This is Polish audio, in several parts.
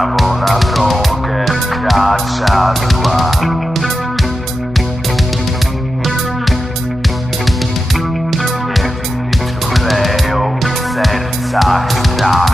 prawo na drogę wkracza zła Niewinni truchleją w sercach strach.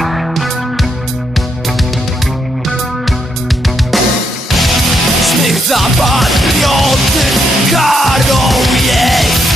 Śmiech zapatrioty karą jest.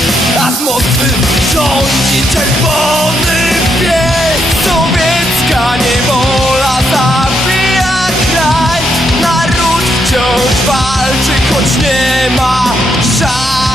A z Moskwy rządzi czerwony. Nie ma szans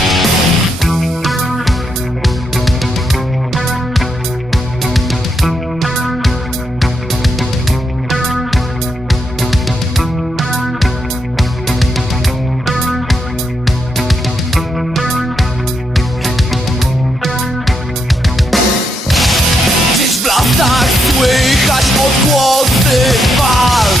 W lasach słychać odgłosy walk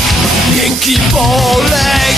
Jęki poległych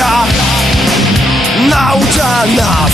Historia naucza nas.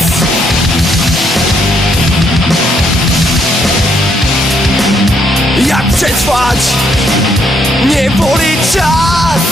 Jak przetrwać? Niewoli czas.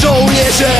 Żołnierze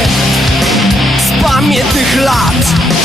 z pamiętnych lat